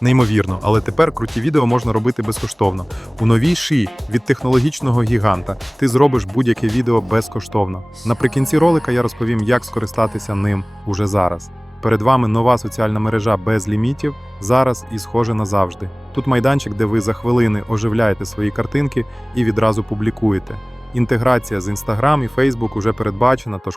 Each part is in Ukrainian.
Неймовірно, але тепер круті відео можна робити безкоштовно. У новій ші від технологічного гіганта ти зробиш будь-яке відео безкоштовно. Наприкінці ролика я розповім, як скористатися ним уже зараз. Перед вами нова соціальна мережа без лімітів, зараз і схоже назавжди. Тут майданчик, де ви за хвилини оживляєте свої картинки і відразу публікуєте. Інтеграція з Instagram і Facebook уже передбачена, тож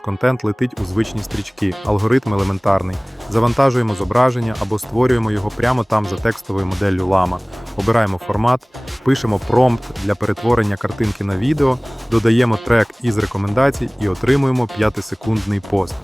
контент летить у звичні стрічки, алгоритм елементарний. Завантажуємо зображення або створюємо його прямо там за текстовою моделлю Lama. Обираємо формат, пишемо промпт для перетворення картинки на відео, додаємо трек із рекомендацій і отримуємо 5-секундний пост.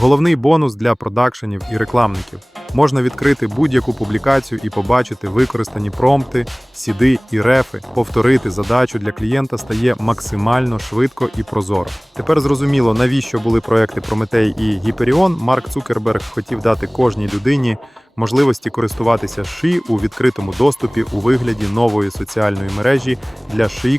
Головний бонус для продакшенів і рекламників. Можна відкрити будь-яку публікацію і побачити використані промпти, сіди і рефи. Повторити задачу для клієнта стає максимально швидко і прозоро. Тепер зрозуміло, навіщо були проекти Прометей і Гіперіон. Марк Цукерберг хотів дати кожній людині можливості користуватися ши у відкритому доступі у вигляді нової соціальної мережі для ши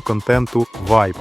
контенту Vibe.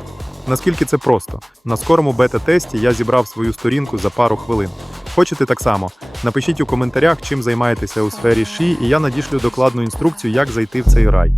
Наскільки це просто? На скорому бета-тесті я зібрав свою сторінку за пару хвилин. Хочете так само? Напишіть у коментарях, чим займаєтеся у сфері ші, і я надішлю докладну інструкцію, як зайти в цей рай.